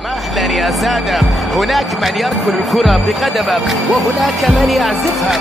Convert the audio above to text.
مهلا يا سادة هناك من يركل الكرة بقدمه وهناك من يعزفها